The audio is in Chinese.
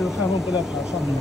这个焊缝不在盘上面。